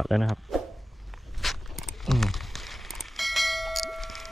ัดแล้วนะครับ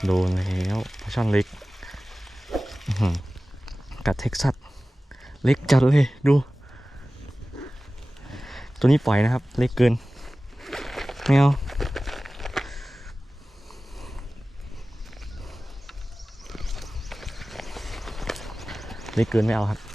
โดนแล้วปลาช่อนเล็กกัดเท็กซัสเล็กจัดเลยดู ตัวนี้ปล่อยนะครับ เล็กเกินไม่เอาเล็กเกินไม่เอาครับ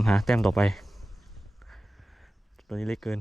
ามหาแต้มต่อไป ตัวนี้เล็กเกิน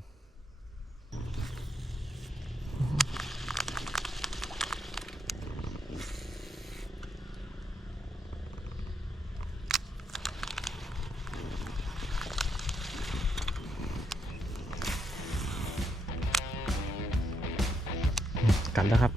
กันแล้วครับ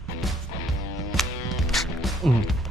อืม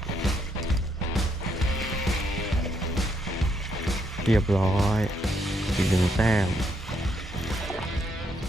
รียบร้อย อีกหนึ่งแต้ม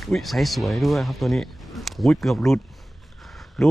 อุ้ยไซส์สวยด้วยครับตัวนี้อุ้ยเกือบหลุด ดู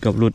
เกือบหลุด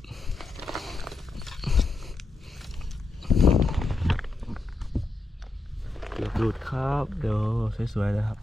เกือบหลุดครับ เดี๋ยวสวยๆเลยครับ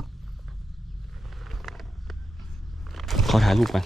ขอถ่ายรูปกัน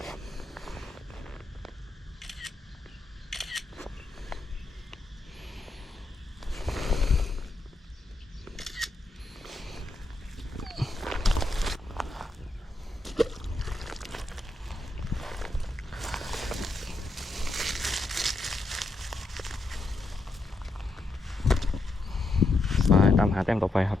ตามหาแต้มต่อไปครับ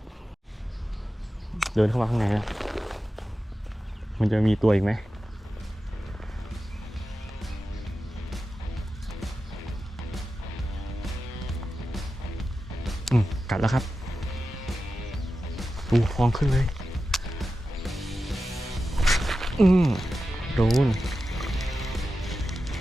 เดินเข้ามาข้างในนะมันจะมีตัวอีกไหมอืมกัดแล้วครับดูฟองขึ้นเลย อืมโดน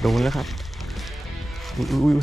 โดนแล้วครับอุ้ยอุ้ย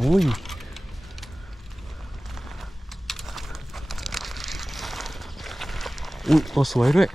อุ้ย อ้ยอุ้ยตัวสวยด้วย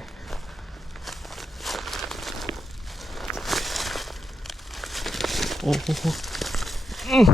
โอ้โหโอ้โห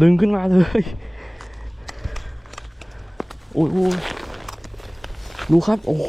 ดึงขึ้นมาเลยโอ้ยโอ้ยดูครับ โอ้โห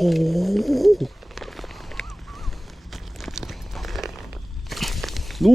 ดู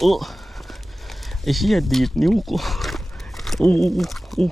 เออไอ้เชี่ยดีดนิ้วกว้โอ้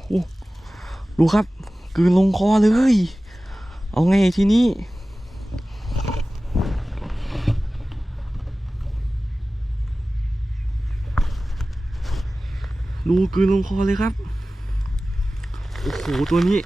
โห ดูครับกืนลงคอเลย เอาไงทีนี้ดูกืนลงคอเลยครับ โอ้โห ตัวนี้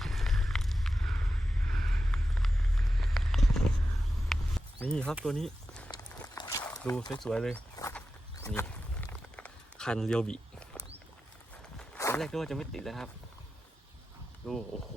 นี่ครับตัวนี้ ดูสวยๆเลย นี่ คันเรียวบิตอนแรกก็ว่าจะไม่ติดแล้วครับ ดูโอ้โห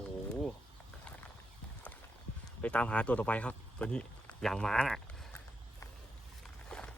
ไปตามหาตัวต่อไปครับ ตัวนี้อย่างม้าน่ะ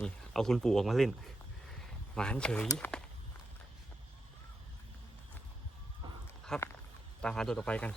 นี่ เอาคุณปู่ออกมาเล่นหมานเฉย ครับ ตามหาตัวต่อไปกัน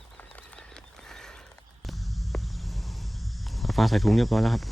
ปลาใส่ถุงเรียบร้อยแล้วครับ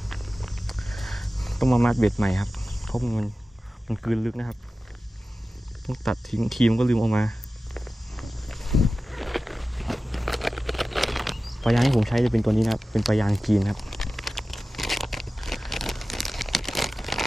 ต้องมามัดเบ็ดใหม่ครับ เพราะมันมันกืนลึกนะครับ ต้องตัดทิ้งทีมก็ลืมออกมา ปลายางที่ผมใช้จะเป็นตัวนี้นะครับ เป็นปลายางจีนครับ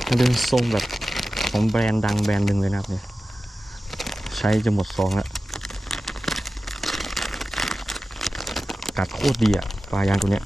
มันเป็นทรงแบบของแบรนด์ดังแบรนด์หนึ่งเลยนะครับเนี่ย ใช้จะหมดซองแล้วกัดโคตรดีอะปลายางตัวเนี้ย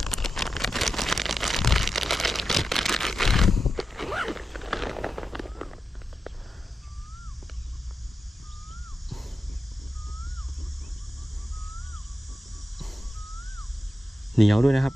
เหนียวด้วยนะครับ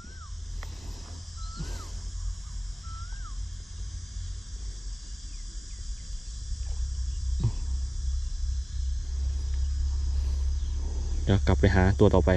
เดี๋ยวกลับไปหาตัวต่อไป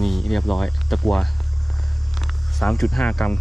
นี่เรียบร้อยตะกัว 3.5 กรัม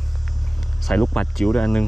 ใส่ลูกปัดจิ๋วด้วยอันหนึง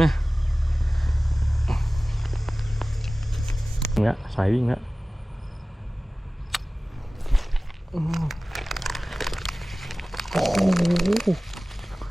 นะเนี่ยสายวิ่งแล้วอืม โอ้โห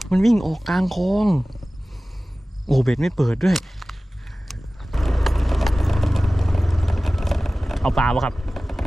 มันวิ่งออกกลางคลอง โอ้เบ็ดไม่เปิดด้วย เอาปลาปะครับ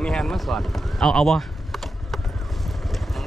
มีแฮนด์มาสอนเอาเอาปะ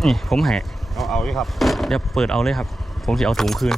นี่ผมให้เอาเอาอยู่ครับ เดี๋ยวเปิดเอาเลยครับ ผมจะเอาถุงคืน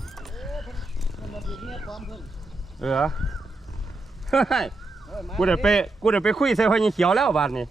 เออเฮ้ยกูเดี๋ยวไปกูเดี๋ยวไปคุยใส่พญเขียวแล้วบาดนี้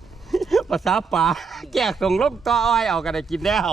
ภาษาป่าแจกส่งลบต่ออ้อยเอากันได้กินแล้ว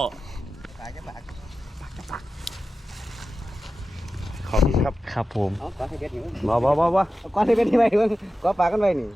ขอบคุณครับ ครับผมเอาก้อนให้เบ็ดนี่บ่บ่บ่บ่เอาก้อนให้เบ็ดนี่ไว้เบิ่งก้อนปลากันไว้นี่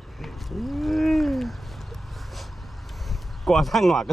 กลัวทั้งหนวด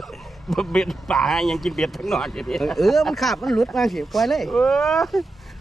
เบ็ดป่ายังกินเบ็ดทั้งหนวดอยู่นี่เออมันขาบมันหลุดมาสิปล่อยเลยเออ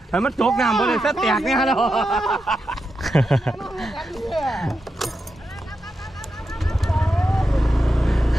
ให้มันตกน้ำบ่เลยซะแตกเนี่ยเนาะ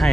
ให้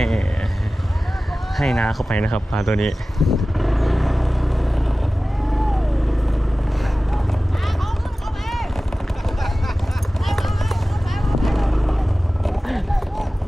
ให้นาเข้าไปนะครับปลาตัวนี้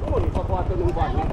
โอ้นี่พอๆตัวหนึงก่อนเนี่ย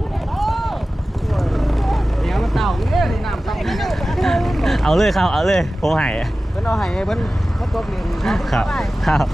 เดี๋ยวมันเต่าเนี่ยนี่น้ำเต่าเนี่ยเอาเลยครับ เอาเลย ผมให้เพิ่นเอาให้เพิ่นมาตบนี่ครับ ครับ